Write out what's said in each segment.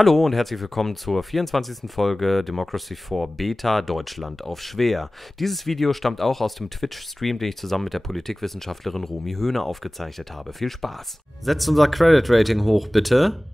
Hallo und herzlich willkommen zur 24. Folge Democracy for Beta Deutschland auf Schwer. Dieses Video stammt auch aus dem Twitch-Stream, den ich zusammen mit der Politikwissenschaftlerin Rumi Höhne aufgezeichnet habe. Viel Spaß. Setzt unser Credit Rating hoch, bitte.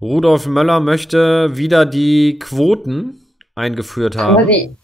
Rudolf Möller möchte wieder die Quoten eingeführt haben. Können wir sie,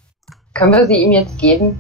können wir sie ihm jetzt geben?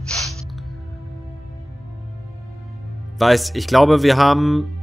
Weiß, ich glaube, wir haben.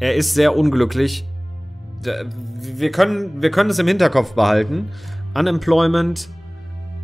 Er ist sehr unglücklich wir können, wir können es im Hinterkopf behalten. Unemployment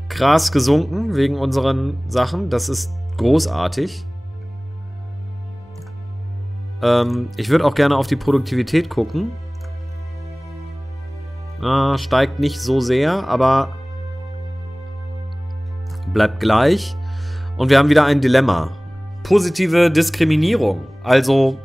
krass gesunken wegen unseren Sachen. Das ist großartig. Ähm, ich würde auch gerne auf die Produktivität gucken. Ah, steigt nicht so sehr, aber bleibt gleich. Und wir haben wieder ein Dilemma. Positive Diskriminierung. Also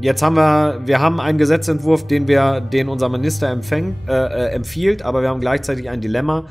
Jetzt haben wir, wir haben einen Gesetzentwurf, den wir, den unser Minister empfängt, äh, äh, empfiehlt, aber wir haben gleichzeitig ein Dilemma,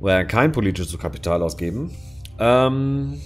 wo wir kein politisches Kapital ausgeben. Ähm,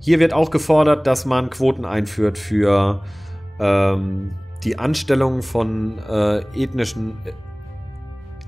hier wird auch gefordert, dass man Quoten einführt für ähm, die Anstellung von äh, ethnischen äh,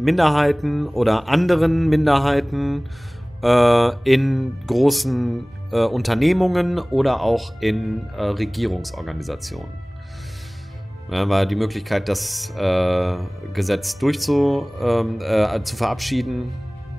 Minderheiten oder anderen Minderheiten äh, in großen äh, Unternehmungen oder auch in äh, Regierungsorganisationen. Da war die Möglichkeit, das äh, Gesetz durchzu, ähm, äh, zu verabschieden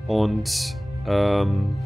und ähm,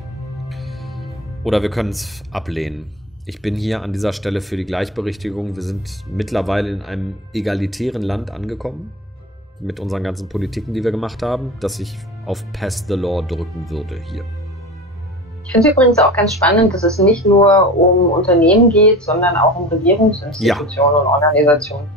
oder wir können es ablehnen. Ich bin hier an dieser Stelle für die Gleichberechtigung. Wir sind mittlerweile in einem egalitären Land angekommen mit unseren ganzen Politiken, die wir gemacht haben, dass ich auf Pass the Law drücken würde hier. Ich finde es übrigens auch ganz spannend, dass es nicht nur um Unternehmen geht, sondern auch um Regierungsinstitutionen ja. und Organisationen.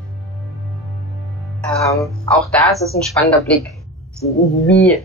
Ähm, auch da ist es ein spannender Blick, wie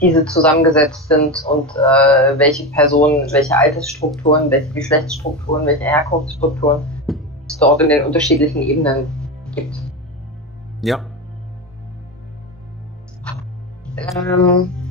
diese zusammengesetzt sind und äh, welche Personen, welche Altersstrukturen, welche Geschlechtsstrukturen, welche Herkunftsstrukturen es dort in den unterschiedlichen Ebenen gibt. Ja. Ähm,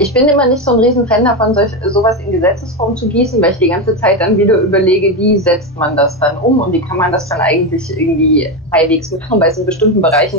ich bin immer nicht so ein Riesenfan davon, solch, sowas in Gesetzesform zu gießen, weil ich die ganze Zeit dann wieder überlege, wie setzt man das dann um und wie kann man das dann eigentlich irgendwie halbwegs machen, weil es in bestimmten Bereichen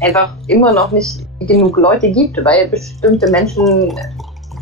einfach immer noch nicht genug Leute gibt, weil bestimmte Menschen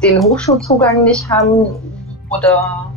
den Hochschulzugang nicht haben oder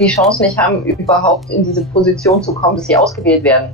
die Chance nicht haben, überhaupt in diese Position zu kommen, dass sie ausgewählt werden.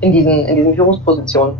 In diesen, in diesen Führungspositionen.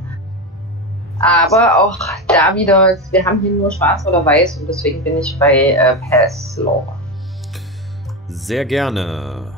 Aber auch da wieder, wir haben hier nur schwarz oder weiß und deswegen bin ich bei äh, Pass Law. Sehr gerne.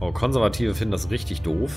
Oh, Konservative finden das richtig doof.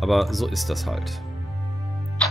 Aber so ist das halt.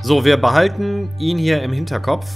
So, wir behalten ihn hier im Hinterkopf.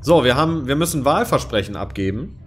So, wir haben, wir müssen Wahlversprechen abgeben.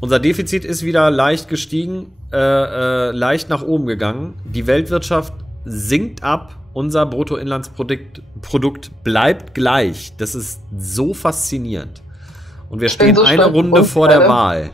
Unser Defizit ist wieder leicht gestiegen, äh, äh, leicht nach oben gegangen. Die Weltwirtschaft sinkt ab unser Bruttoinlandsprodukt Produkt bleibt gleich. Das ist so faszinierend. Und wir stehen so eine Runde vor der Wahl.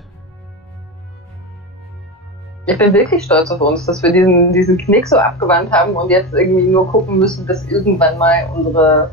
Ich bin wirklich stolz auf uns, dass wir diesen, diesen Knick so abgewandt haben und jetzt irgendwie nur gucken müssen, bis irgendwann mal unsere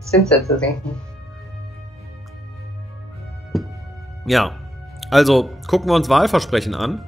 Zinssätze sinken. Ja, also gucken wir uns Wahlversprechen an.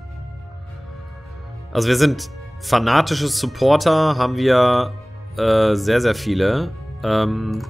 Also wir sind fanatische Supporter, haben wir äh, sehr, sehr viele. Ähm,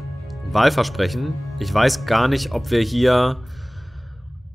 Wahlversprechen. Ich weiß gar nicht, ob wir hier,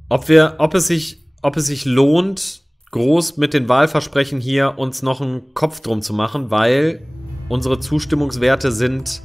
ob wir, ob es sich, ob es sich lohnt, groß mit den Wahlversprechen hier uns noch einen Kopf drum zu machen, weil unsere Zustimmungswerte sind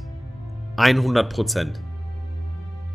100 Prozent.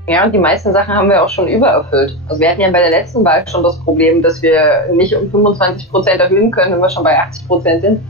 Ja, und die meisten Sachen haben wir auch schon übererfüllt. Also wir hatten ja bei der letzten Wahl schon das Problem, dass wir nicht um 25 Prozent erhöhen können, wenn wir schon bei 80 Prozent sind.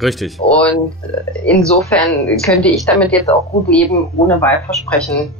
Richtig. Und äh, insofern könnte ich damit jetzt auch gut leben, ohne Wahlversprechen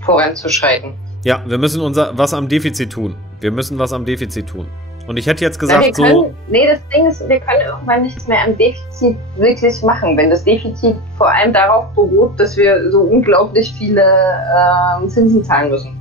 voranzuschreiten. Ja, wir müssen unser was am Defizit tun. Wir müssen was am Defizit tun. Und ich hätte jetzt gesagt, Na, können, so. Nee, das Ding ist, wir können irgendwann nichts mehr am Defizit wirklich machen, wenn das Defizit vor allem darauf beruht, dass wir so unglaublich viele äh, Zinsen zahlen müssen.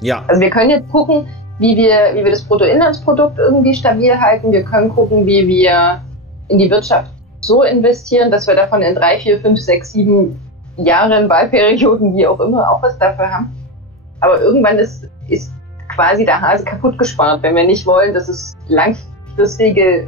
Ja. Also wir können jetzt gucken, wie wir, wie wir das Bruttoinlandsprodukt irgendwie stabil halten. Wir können gucken, wie wir in die Wirtschaft so investieren, dass wir davon in drei, vier, fünf, sechs, sieben Jahren, Wahlperioden, wie auch immer, auch was dafür haben. Aber irgendwann ist, ist quasi der Hase kaputt gespart, wenn wir nicht wollen, dass es langfristige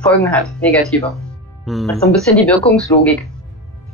Folgen hat, negative. Hm. Das ist so ein bisschen die Wirkungslogik.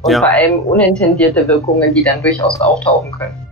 Und Ja. vor allem unintendierte Wirkungen, die dann durchaus auftauchen können.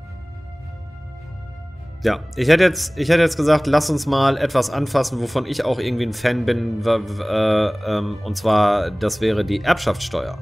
Ja, ich hätte jetzt, ich hätte jetzt gesagt, lass uns mal etwas anfassen, wovon ich auch irgendwie ein Fan bin, äh, ähm, und zwar, das wäre die Erbschaftssteuer.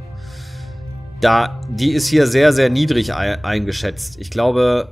Da, die ist hier sehr, sehr niedrig ei- eingeschätzt. Ich glaube,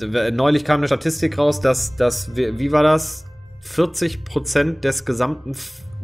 neulich kam eine Statistik raus, dass, dass wie war das? 40% des gesamten,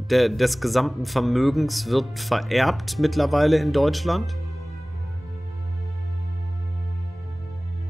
des gesamten Vermögens wird vererbt mittlerweile in Deutschland.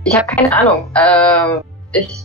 Ich habe keine Ahnung. Ähm, ich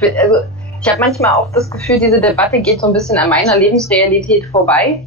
also, ich habe manchmal auch das Gefühl, diese Debatte geht so ein bisschen an meiner Lebensrealität vorbei.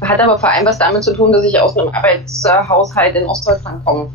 Hat aber vor allem was damit zu tun, dass ich aus einem Arbeitshaushalt in Ostdeutschland komme.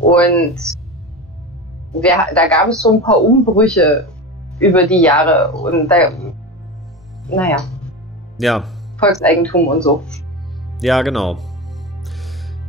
Und wir, da gab es so ein paar Umbrüche über die Jahre. Und da, naja, Ja, Volkseigentum und so. Ja, genau.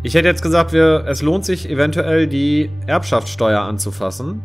Ich hätte jetzt gesagt, wir, es lohnt sich eventuell die Erbschaftssteuer anzufassen.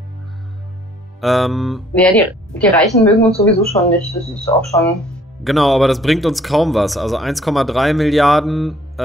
Ähm, Ja, die, die Reichen mögen uns sowieso schon nicht. Das ist auch schon. genau, aber das bringt uns kaum was. Also 1,3 Milliarden äh,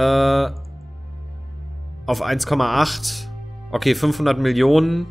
auf 1,8. Okay, 500 Millionen.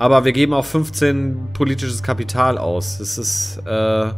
Aber wir geben auch 15 politisches Kapital aus. Das ist, äh,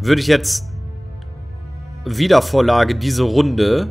würde ich jetzt Wiedervorlage diese Runde.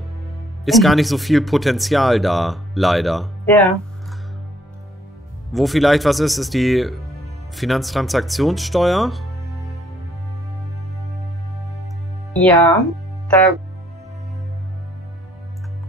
Ist gar nicht so viel Potenzial da, leider. Ja. Wo vielleicht was ist, ist die Finanztransaktionssteuer. Ja. Da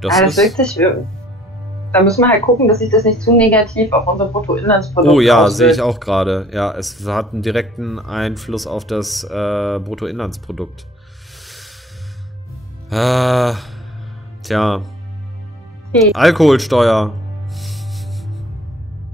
Das, ah, das wirkt ist, sich. Da müssen wir halt gucken, dass sich das nicht zu negativ auf unser Bruttoinlandsprodukt oh ja, sehe ich auch gerade. Ja, es hat einen direkten Einfluss auf das äh, Bruttoinlandsprodukt. Äh, tja. Okay. Alkoholsteuer.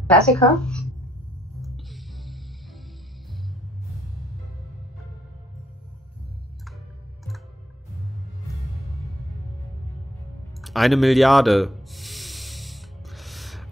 Klassiker? Eine Milliarde.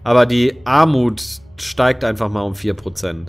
Aber die Armut steigt einfach mal um 4%.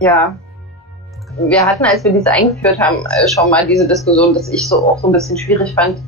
Ja. Wir hatten, als wir diese eingeführt haben, äh, schon mal diese Diskussion, dass ich so auch so ein bisschen schwierig fand,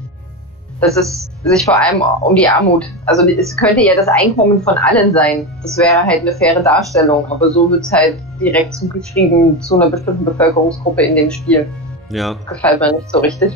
dass es sich vor allem um die Armut, also es könnte ja das Einkommen von allen sein. Das wäre halt eine faire Darstellung, aber so wird es halt direkt zugeschrieben zu einer bestimmten Bevölkerungsgruppe in dem Spiel. Ja. gefällt mir nicht so richtig.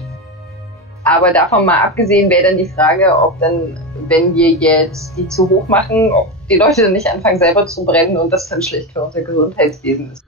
Aber davon mal abgesehen wäre dann die Frage, ob dann, wenn wir jetzt die zu hoch machen, ob die Leute dann nicht anfangen selber zu brennen und das dann schlecht für unser Gesundheitswesen ist.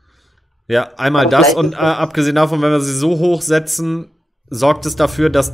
Ja, einmal Aber das und äh, abgesehen davon, wenn wir sie so hoch setzen, sorgt es dafür, dass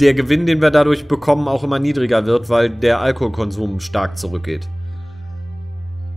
der Gewinn, den wir dadurch bekommen, auch immer niedriger wird, weil der Alkoholkonsum stark zurückgeht.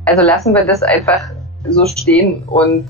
Also lassen wir das einfach so stehen und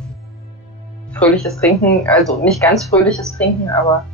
fröhliches Trinken, also nicht ganz fröhliches Trinken, aber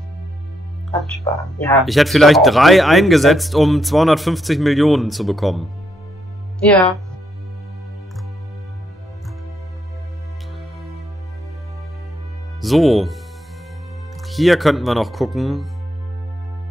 Spaß. Ja. Ich hätte vielleicht drei eingesetzt, um 250 Millionen zu bekommen. Ja. So. Hier könnten wir noch gucken.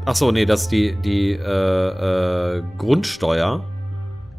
Ach so, nee, das ist die, die äh, äh, Grundsteuer.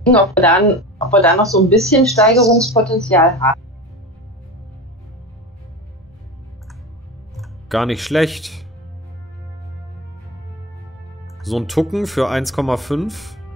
Ob wir, dann, ob wir da noch so ein bisschen Steigerungspotenzial haben. Gar nicht schlecht. So ein Tucken für 1,5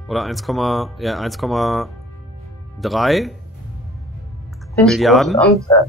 oder 1, ja, 1,3. Finde ich Milliarden? Und äh,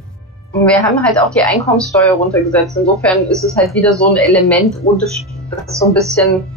wir haben halt auch die Einkommenssteuer runtergesetzt. Insofern ist es halt wieder so ein Element, das so ein bisschen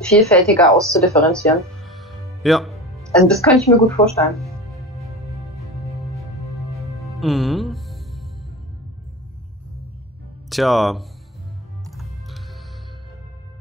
vielfältiger auszudifferenzieren. Ja. Also das könnte ich mir gut vorstellen. Mhm. Tja.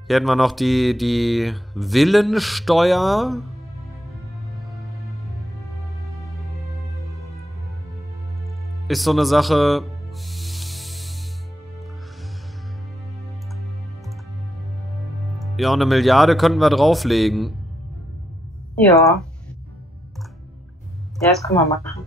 Hier hätten wir noch die, die Villensteuer. Ist so eine Sache. Ja, eine Milliarde könnten wir drauflegen. Ja. Ja, das können wir machen.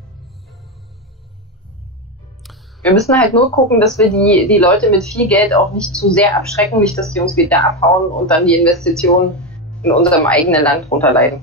Wir müssen halt nur gucken, dass wir die, die Leute mit viel Geld auch nicht zu sehr abschrecken, nicht, dass die uns wieder abhauen und dann die Investitionen in unserem eigenen Land runterleiden.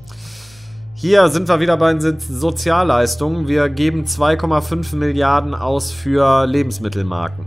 Hier sind wir wieder bei den Sozialleistungen. Wir geben 2,5 Milliarden aus für Lebensmittelmarken.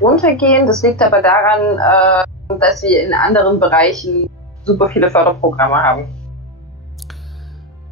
Runtergehen, das liegt aber daran, äh, dass sie in anderen Bereichen super viele Förderprogramme haben.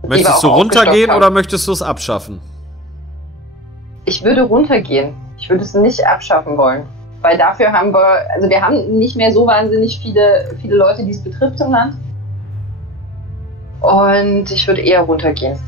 Möchtest du runtergehen oder möchtest du es abschaffen? Ich würde runtergehen. Ich würde es nicht abschaffen wollen. Weil dafür haben wir, also wir haben nicht mehr so wahnsinnig viele, viele Leute, die es betrifft im Land. Und ich würde eher runtergehen.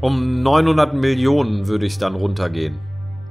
Um 900 Millionen würde ich dann runtergehen.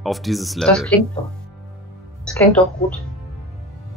Auf dieses Level. Das klingt doch. Das klingt doch gut.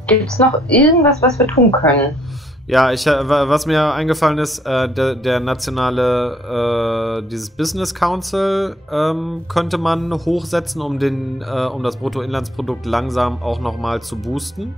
Gibt es noch irgendwas, was wir tun können? Ja, ich, äh, was mir eingefallen ist, äh, der, der, nationale, äh, dieses Business Council ähm, könnte man hochsetzen, um, den, äh, um das Bruttoinlandsprodukt langsam auch nochmal zu boosten.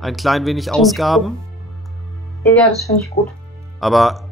Ein klein wenig find Ausgaben. Ja, das finde ich gut. Aber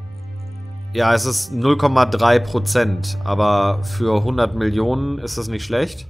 ja, es ist 0,3 Prozent, aber für 100 Millionen ist das nicht schlecht.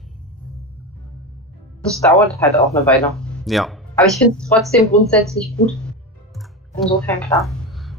Das dauert halt auch eine Weile. Ja. Aber ich finde es trotzdem grundsätzlich gut. Insofern klar.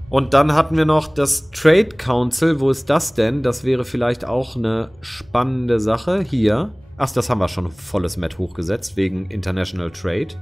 Und dann hatten wir noch das Trade Council. Wo ist das denn? Das wäre vielleicht auch eine spannende Sache. Hier. Ach, das haben wir schon volles Met hochgesetzt, wegen International Trade.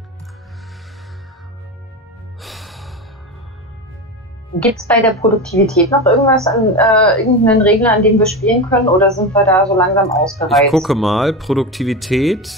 Gibt es bei der Produktivität noch irgendwas an äh, irgendeinen Regler, an dem wir spielen können, oder sind wir da so langsam ausgereizt? Ich gucke mal. Produktivität.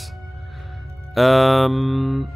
Ähm,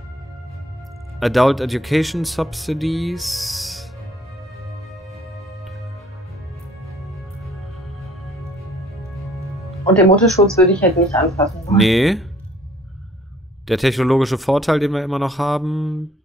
Adult Education Subsidies. Und den Mutterschutz würde ich halt nicht anfassen. Nee. Der technologische Vorteil, den wir immer noch haben.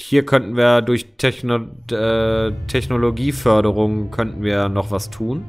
Hier könnten wir durch Techno äh, Technologieförderung könnten wir noch was tun.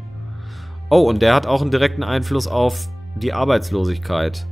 Oh, und der hat auch einen direkten Einfluss auf die Arbeitslosigkeit.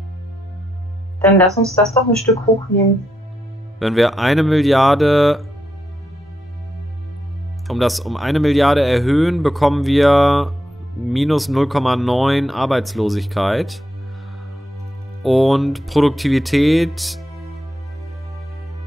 Dann lass uns das doch ein Stück hochnehmen. Wenn wir eine Milliarde um das um eine Milliarde erhöhen, bekommen wir minus 0,9 Arbeitslosigkeit. Und Produktivität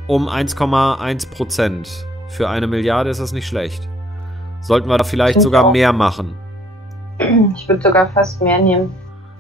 um 1,1 Prozent. Für eine Milliarde ist das nicht schlecht. Sollten wir da vielleicht sogar mehr machen. Ich würde sogar fast mehr nehmen.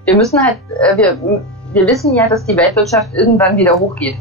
Wir müssen halt, äh, wir wir wissen ja, dass die Weltwirtschaft irgendwann wieder hochgeht.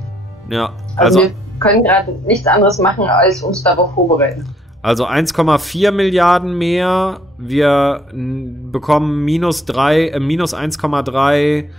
Ja. Also, also wir können gerade nichts anderes machen, als uns darauf vorbereiten. Also 1,4 Milliarden mehr. Wir bekommen minus, äh, minus 1,3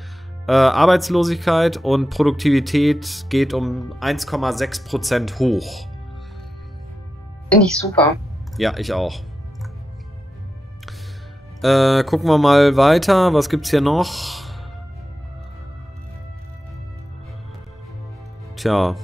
äh, Arbeitslosigkeit und Produktivität geht um 1,6 Prozent hoch. Finde ich super. Ja, ich auch. Äh, gucken wir mal weiter. Was gibt's hier noch? Tja,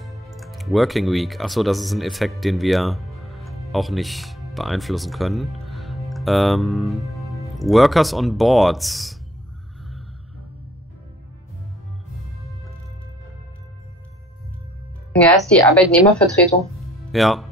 Working Week. Achso, das ist ein Effekt, den wir auch nicht beeinflussen können. Ähm, Workers on Boards. Ja, ist die Arbeitnehmervertretung. Ja.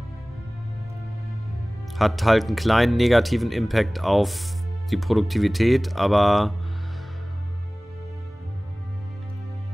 Hat halt einen kleinen negativen Impact auf die Produktivität, aber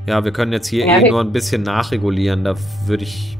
Ja, wir können jetzt hier ja, eh nur ein bisschen nachregulieren. Da würde ich.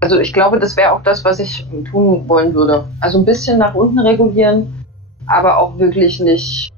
Also ich glaube, das wäre auch das, was ich tun wollen würde. Also ein bisschen nach unten regulieren, aber auch wirklich nicht,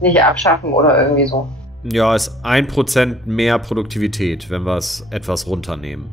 nicht abschaffen oder irgendwie so. Ja, ist ein Prozent mehr Produktivität, wenn wir es etwas runternehmen.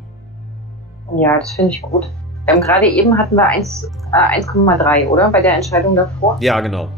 Ja, das finde ich gut. Ähm, Gerade eben hatten wir 1,3, äh, oder? Bei der Entscheidung davor? Ja, genau.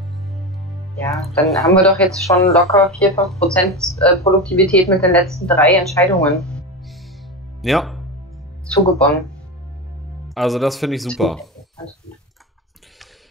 Ja, dann haben wir doch jetzt schon locker 4, 5 Prozent äh, Produktivität mit den letzten drei Entscheidungen. Ja. Zugewonnen. Also das finde ich super.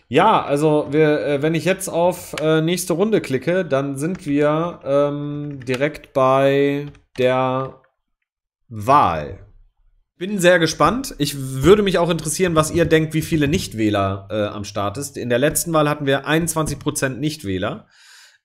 Ja, also wir, äh, wenn ich jetzt auf äh, nächste Runde klicke, dann sind wir ähm, direkt bei der Wahl. Bin sehr gespannt. Ich würde mich auch interessieren, was ihr denkt, wie viele Nichtwähler äh, am Start ist. In der letzten Wahl hatten wir 21% Nichtwähler.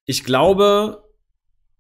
Ich glaube,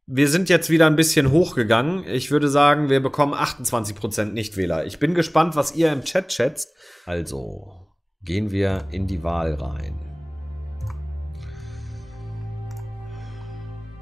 wir sind jetzt wieder ein bisschen hochgegangen. Ich würde sagen, wir bekommen 28% Nichtwähler. Ich bin gespannt, was ihr im Chat schätzt. Also, gehen wir in die Wahl rein.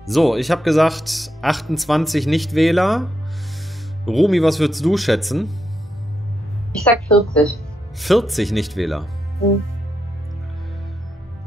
So, ich habe gesagt 28 Nichtwähler. Rumi, was würdest du schätzen? Ich sag 40. 40 Nichtwähler. Hm.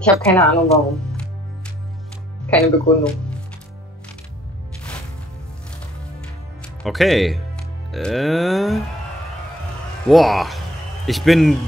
Ich habe keine Ahnung warum. Keine Begründung. Okay. Äh. Boah. Ich bin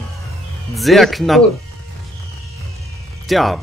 sehr knapp. Cool. Tja.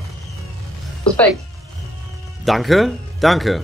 Respekt. Danke, danke.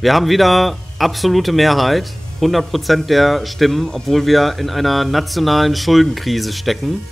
Wir haben wieder absolute Mehrheit. 100% der Stimmen, obwohl wir in einer nationalen Schuldenkrise stecken.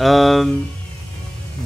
Ähm,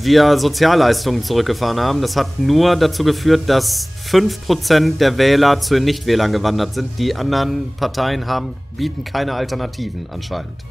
wir Sozialleistungen zurückgefahren haben. Das hat nur dazu geführt, dass 5% der Wähler zu den Nichtwählern gewandert sind. Die anderen Parteien haben, bieten keine Alternativen anscheinend.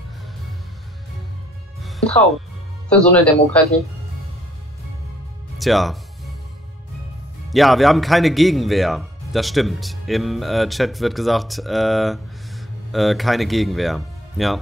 Traum für so eine Demokratie. Tja. Ja, wir haben keine Gegenwehr. Das stimmt. Im äh, Chat wird gesagt, äh, äh, keine Gegenwehr. Ja.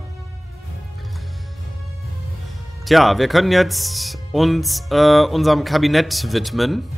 Tja, wir können jetzt uns äh, unserem Kabinett widmen.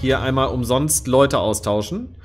Hier einmal umsonst Leute austauschen.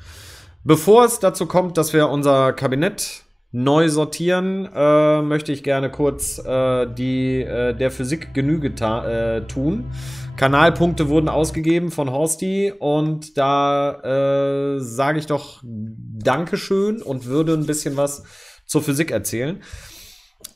Bevor es dazu kommt, dass wir unser Kabinett neu sortieren, äh, möchte ich gerne kurz äh, die, äh, der Physik Genüge äh, tun. Kanalpunkte wurden ausgegeben von Horsti und da äh, sage ich doch Dankeschön und würde ein bisschen was zur Physik erzählen.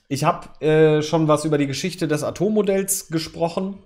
Ich habe äh, schon was über die Geschichte des Atommodells gesprochen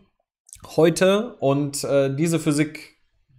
heute und äh, diese Physik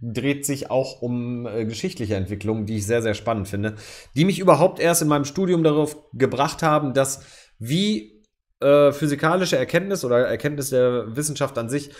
dreht sich auch um äh, geschichtliche Entwicklungen, die ich sehr, sehr spannend finde, die mich überhaupt erst in meinem Studium darauf gebracht haben, dass wie äh, physikalische Erkenntnis oder Erkenntnis der Wissenschaft an sich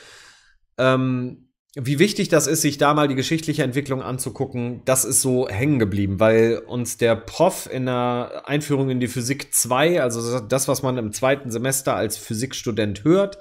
ähm, wie wichtig das ist, sich da mal die geschichtliche Entwicklung anzugucken, das ist so hängen geblieben, weil uns der Prof in der Einführung in die Physik 2, also das, was man im zweiten Semester als Physikstudent hört,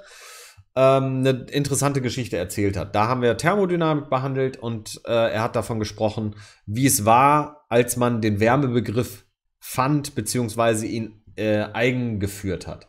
ähm, eine interessante Geschichte erzählt hat. Da haben wir Thermodynamik behandelt und äh, er hat davon gesprochen, wie es war, als man den Wärmebegriff fand, beziehungsweise ihn äh, eigen hat.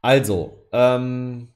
Also, ähm,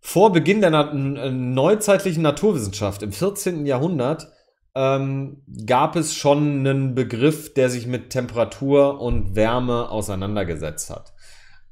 vor Beginn der Na neuzeitlichen Naturwissenschaft im 14. Jahrhundert ähm, gab es schon einen Begriff, der sich mit Temperatur und Wärme auseinandergesetzt hat.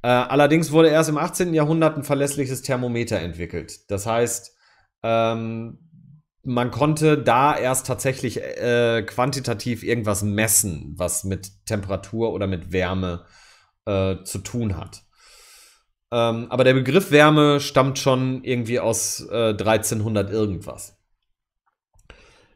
Äh, allerdings wurde erst im 18. Jahrhundert ein verlässliches Thermometer entwickelt. Das heißt, ähm, man konnte da erst tatsächlich äh, quantitativ irgendwas messen, was mit Temperatur oder mit Wärme äh, zu tun hat. Ähm, aber der Begriff Wärme stammt schon irgendwie aus äh, 1300 irgendwas.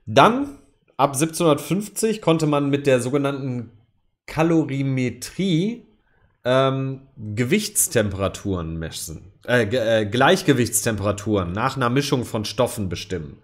Dann, ab 1750, konnte man mit der sogenannten Kalorimetrie ähm, Gewichtstemperaturen messen. Äh, äh, Gleichgewichtstemperaturen nach einer Mischung von Stoffen bestimmen.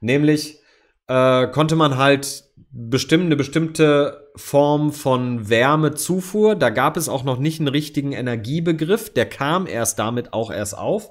Nämlich äh, konnte man halt bestimmen, eine bestimmte Form von Wärmezufuhr. Da gab es auch noch nicht einen richtigen Energiebegriff. Der kam erst damit auch erst auf.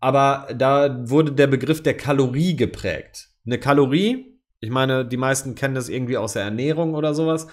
Aber da wurde der Begriff der Kalorie geprägt. Eine Kalorie, ich meine, die meisten kennen das irgendwie aus der Ernährung oder sowas.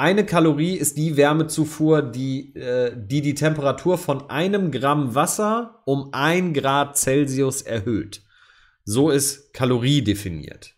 Eine Kalorie ist die Wärmezufuhr, die, äh, die die Temperatur von einem Gramm Wasser um ein Grad Celsius erhöht. So ist Kalorie definiert.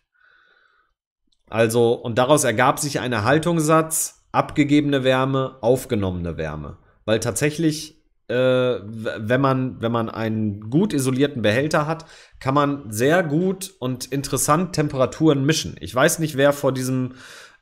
Also, und daraus ergab sich ein Erhaltungssatz, abgegebene Wärme, aufgenommene Wärme. Weil tatsächlich, äh, wenn, man, wenn man einen gut isolierten Behälter hat, kann man sehr gut und interessant Temperaturen mischen. Ich weiß nicht, wer vor diesem,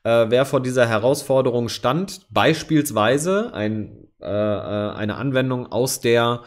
äh, wer vor dieser Herausforderung stand. Beispielsweise ein, äh, äh eine Anwendung aus der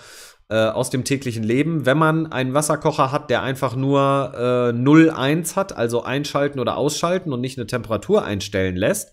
äh, aus dem täglichen Leben. Wenn man einen Wasserkocher hat, der einfach nur äh, 0,1 hat, also einschalten oder ausschalten und nicht eine Temperatur einstellen lässt,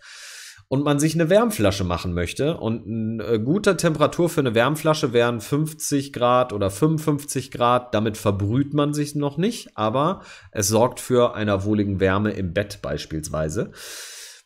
und man sich eine Wärmflasche machen möchte und eine äh, gute Temperatur für eine Wärmflasche wären 50 Grad oder 55 Grad. Damit verbrüht man sich noch nicht, aber es sorgt für eine wohligen Wärme im Bett beispielsweise.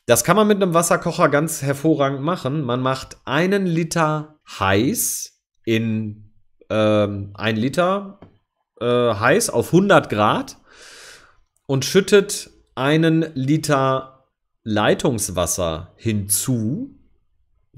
Das kann man mit einem Wasserkocher ganz hervorragend machen. Man macht einen Liter heiß in ähm, ein Liter äh, heiß auf 100 Grad und schüttet einen Liter Leitungswasser hinzu.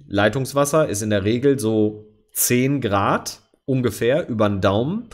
Leitungswasser ist in der Regel so 10 Grad ungefähr über den Daumen.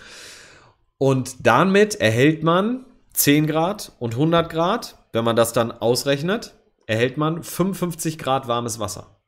Und damit erhält man 10 Grad und 100 Grad. Wenn man das dann ausrechnet, erhält man 55 Grad warmes Wasser.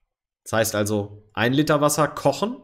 Das heißt also, ein Liter Wasser kochen,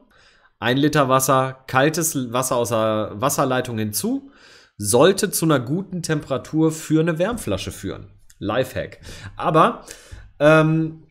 ein Liter Wasser, kaltes Wasser aus der Wasserleitung hinzu, sollte zu einer guten Temperatur für eine Wärmflasche führen. Lifehack. Aber ähm, äh,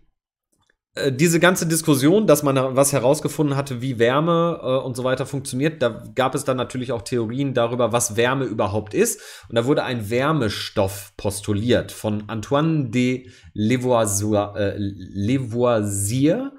diese ganze Diskussion, dass man was herausgefunden hatte, wie Wärme äh, und so weiter funktioniert, da gab es dann natürlich auch Theorien darüber, was Wärme überhaupt ist. Und da wurde ein Wärmestoff postuliert von Antoine de Lavoisier. Äh, Lavoisier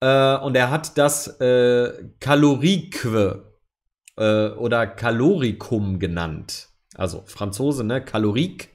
äh, und er hat das äh, Calorique äh, oder Caloricum genannt. Also Franzose, ne? Calorique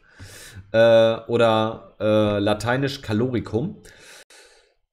oder lateinisch Caloricum.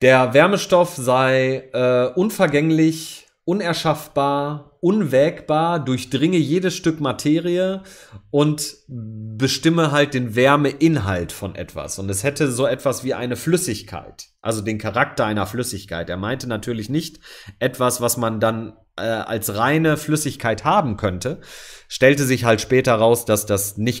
Der Wärmestoff sei äh, unvergänglich, unerschaffbar, unwägbar, durchdringe jedes Stück Materie und bestimme halt den Wärmeinhalt von etwas. Und es hätte so etwas wie eine Flüssigkeit, also den Charakter einer Flüssigkeit. Er meinte natürlich nicht etwas, was man dann äh, als reine Flüssigkeit haben könnte. Stellte sich halt später raus, dass das nicht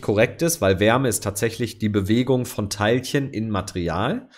korrekt ist, weil Wärme ist tatsächlich die Bewegung von Teilchen in Material.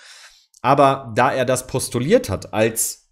Aber da er das postuliert hat als,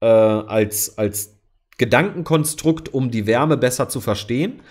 äh, als, als Gedankenkonstrukt, um die Wärme besser zu verstehen,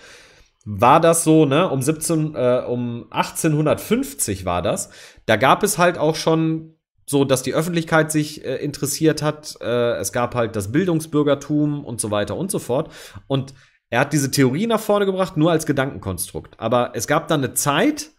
war das so, ne, um 17, äh, um 1850 war das. Da gab es halt auch schon so, dass die Öffentlichkeit sich äh, interessiert hat. Äh, es gab halt das Bildungsbürgertum und so weiter und so fort. Und er hat diese Theorie nach vorne gebracht, nur als Gedankenkonstrukt. Aber es gab dann eine Zeit,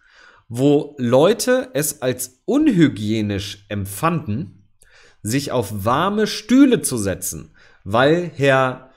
wo Leute es als unhygienisch empfanden, sich auf warme Stühle zu setzen, weil Herr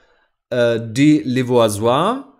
äh, de Levoisoir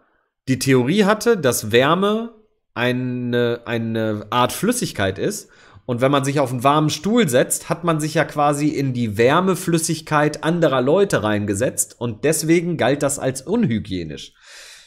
die Theorie hatte, dass Wärme eine, eine Art Flüssigkeit ist. Und wenn man sich auf einen warmen Stuhl setzt, hat man sich ja quasi in die Wärmeflüssigkeit anderer Leute reingesetzt. Und deswegen galt das als unhygienisch.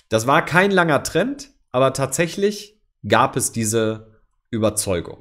Das war kein langer Trend, aber tatsächlich gab es diese Überzeugung.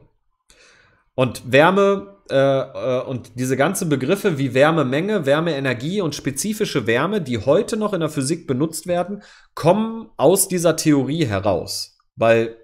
Und Wärme äh, äh, und diese ganzen Begriffe wie Wärmemenge, Wärmeenergie und spezifische Wärme, die heute noch in der Physik benutzt werden, kommen aus dieser Theorie heraus. Weil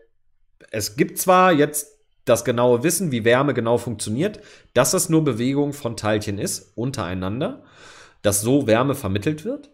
es gibt zwar jetzt das genaue Wissen, wie Wärme genau funktioniert, dass es nur Bewegung von Teilchen ist untereinander, dass so Wärme vermittelt wird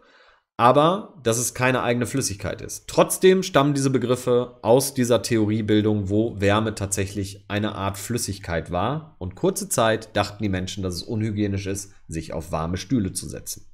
aber dass es keine eigene Flüssigkeit ist. Trotzdem stammen diese Begriffe aus dieser Theoriebildung, wo Wärme tatsächlich eine Art Flüssigkeit war. Und kurze Zeit dachten die Menschen, dass es unhygienisch ist, sich auf warme Stühle zu setzen.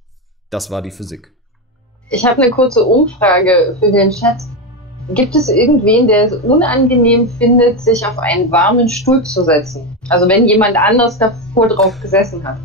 Das war die Physik. Ich habe eine kurze Umfrage für den Chat. Gibt es irgendwen, der es unangenehm findet, sich auf einen warmen Stuhl zu setzen? Also wenn jemand anders davor drauf gesessen hat.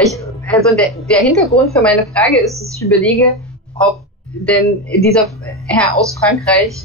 Ich, also der, der Hintergrund für meine Frage ist, dass ich überlege, ob denn dieser Herr aus Frankreich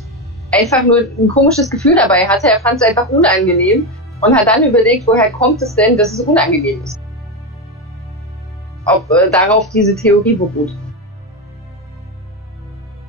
einfach nur ein komisches Gefühl dabei hatte. Er fand es einfach unangenehm und hat dann überlegt, woher kommt es denn, dass es unangenehm ist. Ob äh, darauf diese Theorie beruht.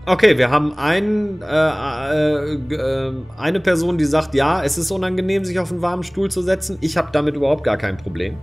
Okay, wir haben ein, äh, äh, äh, eine Person, die sagt, ja, es ist unangenehm, sich auf einen warmen Stuhl zu setzen. Ich habe damit überhaupt gar kein Problem.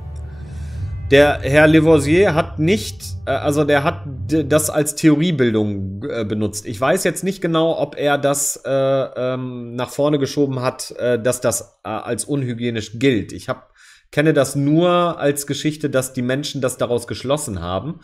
Der Herr Lavoisier hat nicht, äh, also der hat das als Theoriebildung äh, benutzt. Ich weiß jetzt nicht genau, ob er das äh, ähm, nach vorne geschoben hat, äh, dass das äh, als unhygienisch gilt. Ich hab, kenne das nur als Geschichte, dass die Menschen das daraus geschlossen haben.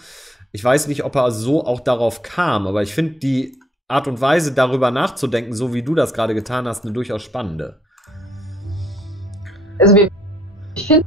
Ich weiß nicht, ob er so auch darauf kam, aber ich finde die Art und Weise, darüber nachzudenken, so wie du das gerade getan hast, eine durchaus spannende. Also ich finde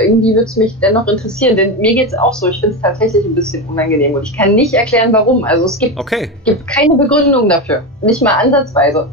irgendwie würde es mich dennoch interessieren, denn mir geht es auch so. Ich finde es tatsächlich ein bisschen unangenehm und ich kann nicht erklären, warum. Also es gibt, okay. gibt keine Begründung dafür. Nicht mal ansatzweise.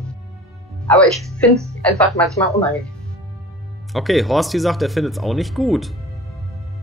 Aber ich finde es einfach manchmal unangenehm. Okay, Horsti sagt, er findet es auch nicht gut.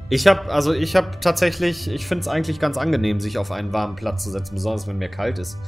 Ich habe, also ich habe tatsächlich, ich finde es eigentlich ganz angenehm, sich auf einen warmen Platz zu setzen, besonders wenn mir kalt ist.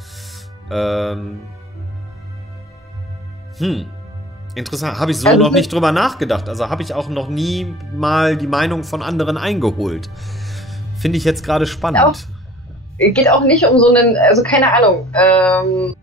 Ähm. Hm. Interessant, habe ich so also noch nicht drüber nachgedacht. Also habe ich auch noch nie mal die Meinung von anderen eingeholt. Finde ich jetzt gerade spannend. Auch, geht auch nicht um so einen, also keine Ahnung. Ähm,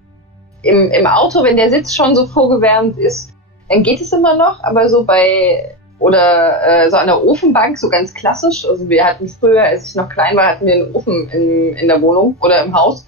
im, Im Auto, wenn der Sitz schon so vorgewärmt ist, dann geht es immer noch, aber so bei oder äh, so an der Ofenbank, so ganz klassisch. Also wir hatten früher, als ich noch klein war, hatten wir einen Ofen in, in der Wohnung oder im Haus.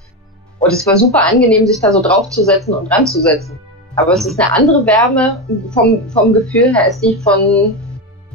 Und es war super angenehm, sich da so draufzusetzen und ranzusetzen. Aber es ist eine andere Wärme vom, vom Gefühl her, ist die von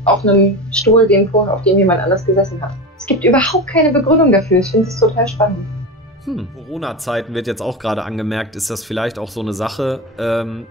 auf einem Stuhl, den, auf dem jemand anders gesessen hat. Es gibt überhaupt keine Begründung dafür. Ich finde es total spannend. Hm. Corona-Zeiten wird jetzt auch gerade angemerkt, ist das vielleicht auch so eine Sache. Ähm,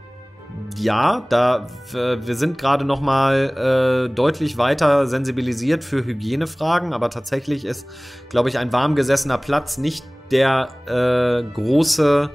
ja, da wir sind gerade noch mal äh, deutlich weiter sensibilisiert für Hygienefragen, aber tatsächlich ist, glaube ich, ein warm gesessener Platz nicht der äh, große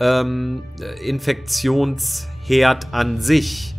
ähm, Infektionsherd an sich.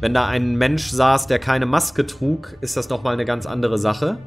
Wenn da ein Mensch saß, der keine Maske trug, ist das noch mal eine ganz andere Sache.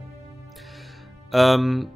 Ähm,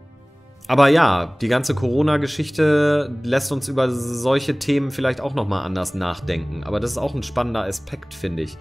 aber ja, die ganze Corona-Geschichte lässt uns über solche Themen vielleicht auch noch mal anders nachdenken. Aber das ist auch ein spannender Aspekt, finde ich.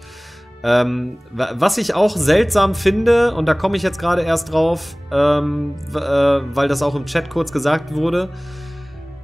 Ähm, was ich auch seltsam finde, und da komme ich jetzt gerade erst drauf, ähm, äh, weil das auch im Chat kurz gesagt wurde,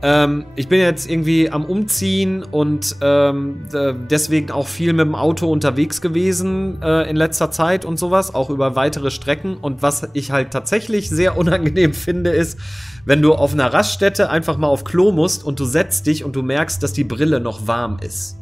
ähm, ich bin jetzt irgendwie am Umziehen und ähm, deswegen auch viel mit dem Auto unterwegs gewesen äh, in letzter Zeit und sowas, auch über weitere Strecken. Und was ich halt tatsächlich sehr unangenehm finde, ist, wenn du auf einer Raststätte einfach mal auf Klo musst und du setzt dich und du merkst, dass die Brille noch warm ist.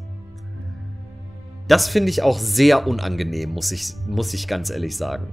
Das finde ich auch sehr unangenehm, muss ich, muss ich ganz ehrlich sagen.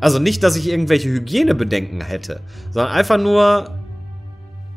Also nicht, dass ich irgendwelche Hygienebedenken hätte, sondern einfach nur,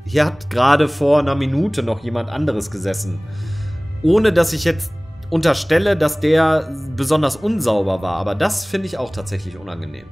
hier hat gerade vor einer Minute noch jemand anderes gesessen. Ohne dass ich jetzt unterstelle, dass der besonders unsauber war. Aber das finde ich auch tatsächlich unangenehm.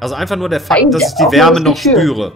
Also einfach nur der Fakt, Eigentlich dass ich die Wärme noch spüre.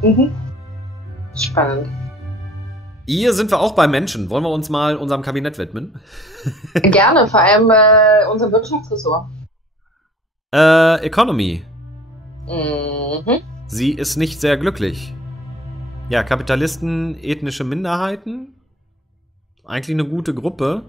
Mhm. Spannend. Hier sind wir auch bei Menschen. Wollen wir uns mal unserem Kabinett widmen? Gerne, vor allem äh, unser Wirtschaftsressort. Äh, Economy. Mhm. Sie ist nicht sehr glücklich. Ja, Kapitalisten, ethnische Minderheiten. Eigentlich eine gute Gruppe.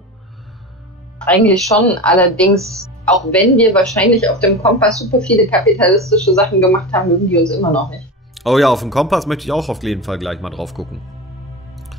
Eigentlich schon, allerdings, auch wenn wir wahrscheinlich auf dem Kompass super viele kapitalistische Sachen gemacht haben, mögen die uns immer noch nicht. Oh ja, auf dem Kompass möchte ich auch auf jeden Fall gleich mal drauf gucken.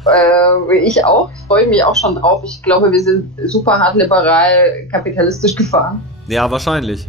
Äh, ich auch. Ich freue mich auch schon drauf. Ich glaube, wir sind super hart liberal kapitalistisch gefahren. Ja, wahrscheinlich.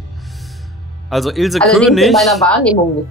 Also Ilse Allerdings König. in meiner Wahrnehmung nicht.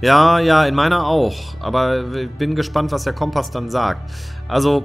Ja, ja, in meiner auch. Aber ich bin gespannt, was der Kompass dann sagt. Also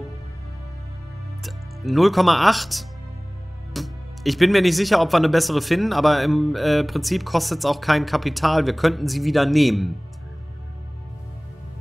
0,8. Ich bin mir nicht sicher, ob wir eine bessere finden, aber im äh, Prinzip kostet es auch kein Kapital. Wir könnten sie wieder nehmen.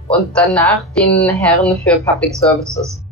Und danach den Herren für Public Services.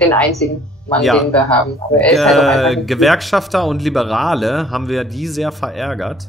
Den einzigen Mann, ja. den wir haben. Halt äh, Gewerkschafter und Liberale haben wir die sehr verärgert.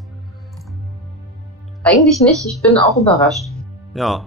Eigentlich nicht, ich bin auch überrascht. Ja.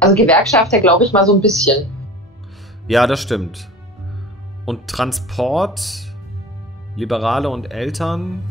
Also Gewerkschafter glaube ich mal so ein bisschen. Ja, das stimmt. Und Transport, Liberale und Eltern.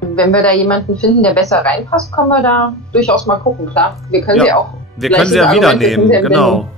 Wenn wir da jemanden finden, der besser reinpasst, können wir da durchaus mal gucken, klar. Wir können ja, sie auch. Wir können sie ja wieder nehmen, genau.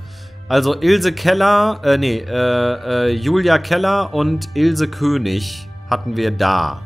Also Ilse Keller, äh, nee, äh, äh, Julia Keller und Ilse König hatten wir da.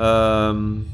Ähm,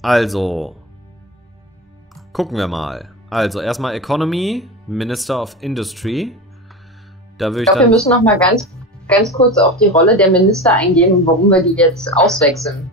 also, gucken wir mal. Also, erstmal Economy, Minister of Industry. Da würde ich, ich glaube, wir müssen noch mal ganz, ganz kurz auf die Rolle der Minister eingehen, warum wir die jetzt auswechseln.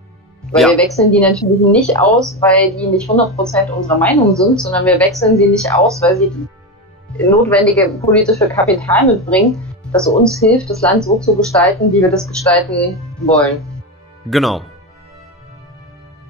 Weil ja. wir wechseln die natürlich nicht aus, weil die nicht 100% unserer Meinung sind, sondern wir wechseln sie nicht aus, weil sie notwendige politische Kapital mitbringen, das uns hilft, das Land so zu gestalten, wie wir das gestalten wollen. Genau.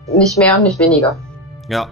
Nicht mehr und nicht weniger. Ja.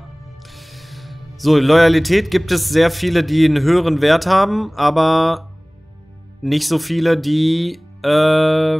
So, Loyalität gibt es sehr viele, die einen höheren Wert haben, aber nicht so viele, die, äh,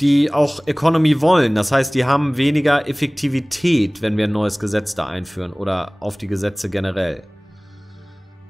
die auch Economy wollen. Das heißt, die haben weniger Effektivität, wenn wir ein neues Gesetz da einführen oder auf die Gesetze generell.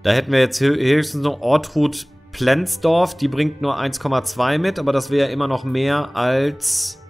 Da hätten wir jetzt höchstens noch Ortrud Plensdorf, die bringt nur 1,2 mit, aber das wäre immer noch mehr als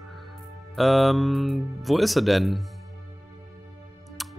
ähm, wo ist sie denn?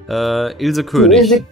Äh, Ilse König.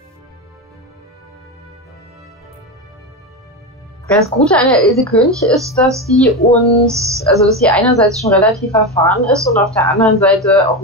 Das Gute an der Ilse König ist, dass sie uns, also dass sie einerseits schon relativ erfahren ist und auf der anderen Seite auch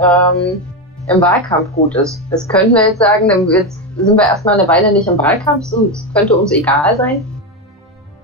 ähm, im Wahlkampf gut ist. Das könnten wir jetzt sagen, dann sind wir erstmal eine Weile nicht im Wahlkampf es könnte uns egal sein.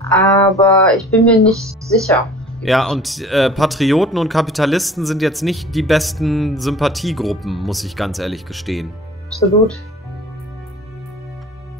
Aber ich bin mir nicht sicher. Ja, und äh, Patrioten und Kapitalisten sind jetzt nicht die besten Sympathiegruppen, muss ich ganz ehrlich gestehen. Absolut.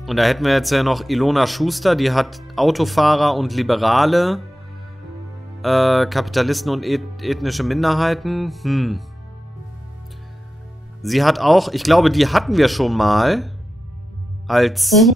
Und da hätten wir jetzt ja noch Ilona Schuster, die hat Autofahrer und Liberale, äh, Kapitalisten und eth ethnische Minderheiten. Hm. Sie hat auch, ich glaube, die hatten wir schon mal als. Mhm.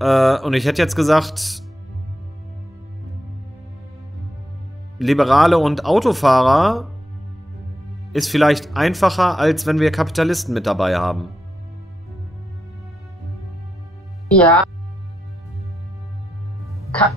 Äh, und ich hätte jetzt gesagt, Liberale und Autofahrer ist vielleicht einfacher, als wenn wir Kapitalisten mit dabei haben. Ja.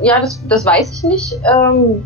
ja, das, das weiß ich nicht. Ähm,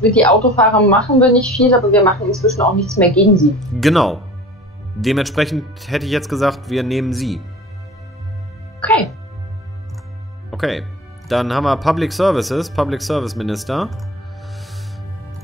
die Autofahrer machen wir nicht viel, aber wir machen inzwischen auch nichts mehr gegen sie. Genau. Dementsprechend hätte ich jetzt gesagt, wir nehmen sie. Okay. Okay. Dann haben wir Public Services, Public Service Minister.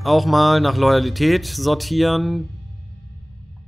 Auch mal nach Loyalität sortieren.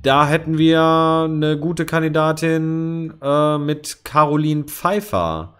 Da hätten wir eine gute Kandidatin äh, mit Caroline Pfeiffer.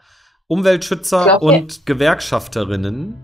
Umweltschützer glaub, und Gewerkschafterinnen.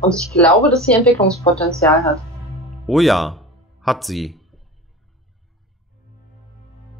Und ich glaube, dass sie Entwicklungspotenzial hat. Oh ja, hat sie.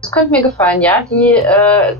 Das könnte mir gefallen, ja. Die äh,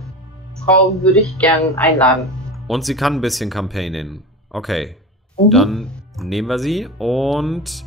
Frau würde ich gern einladen. Und sie kann ein bisschen campaignen. Okay. Mhm. Dann nehmen wir sie. Und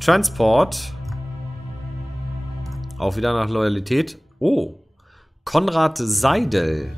Transport auch wieder nach Loyalität. Oh. Konrad Seidel.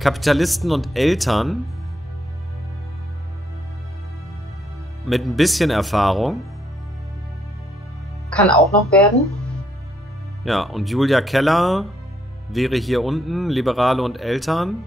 Kapitalisten und Eltern. Mit ein bisschen Erfahrung. Kann auch noch werden. Ja, und Julia Keller wäre hier unten. Liberale und Eltern.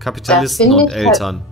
Kapitalisten und Eltern.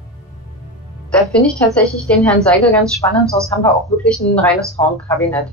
Da finde ich tatsächlich den Herrn Seidel ganz spannend, sonst haben wir auch wirklich ein reines Frauenkabinett.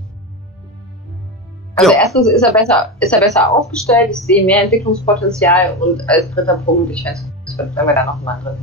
Also ja. erstens ist er besser, ist er besser aufgestellt, ich sehe mehr Entwicklungspotenzial und als dritter Punkt, ich fände es wenn wir da noch mal drin.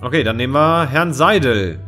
Okay, dann nehmen wir Herrn Seidel.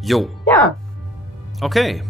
Jo. Ja. Okay.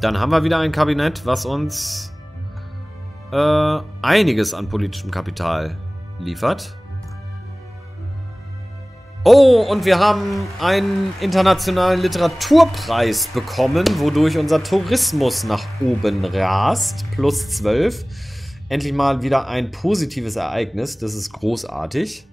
Dann haben wir wieder ein Kabinett, was uns äh, einiges an politischem Kapital liefert. Oh, und wir haben einen internationalen Literaturpreis bekommen, wodurch unser Tourismus nach oben rast. Plus 12. Endlich mal wieder ein positives Ereignis. Das ist großartig.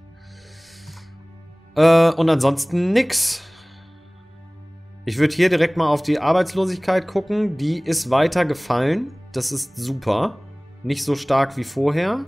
Äh, und ansonsten nix. Ich würde hier direkt mal auf die Arbeitslosigkeit gucken. Die ist weiter gefallen. Das ist super. Nicht so stark wie vorher.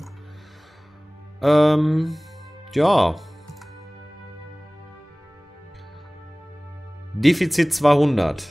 Ähm, ja. Defizit 200.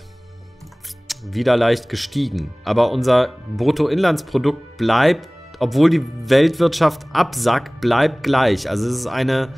Wieder leicht gestiegen. Aber unser Bruttoinlandsprodukt bleibt, obwohl die Weltwirtschaft absackt, bleibt gleich. Also es ist eine...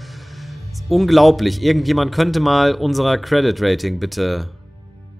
Ist unglaublich. Irgendjemand könnte mal unserer Credit Rating bitte,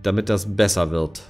damit das besser wird.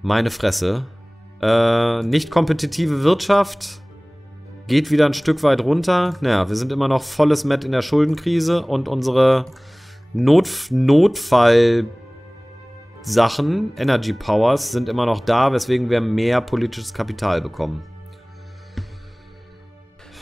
Meine Fresse. Äh, nicht kompetitive Wirtschaft geht wieder ein Stück weit runter. Naja, wir sind immer noch volles Met in der Schuldenkrise und unsere Not Notfall Sachen, Energy Powers, sind immer noch da, weswegen wir mehr politisches Kapital bekommen.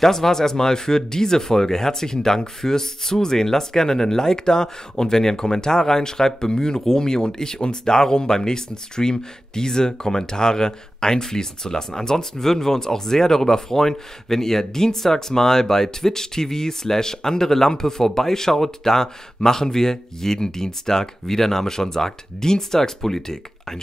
Das war's erstmal für diese Folge. Herzlichen Dank fürs Zusehen. Lasst gerne einen Like da und wenn ihr einen Kommentar reinschreibt, bemühen Romi und ich uns darum, beim nächsten Stream diese Kommentare einfließen zu lassen. Ansonsten würden wir uns auch sehr darüber freuen, wenn ihr dienstags mal bei Twitch TV slash andere Lampe vorbeischaut. Da machen wir jeden Dienstag, wie der Name schon sagt, Dienstagspolitik. Einen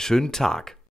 schönen Tag.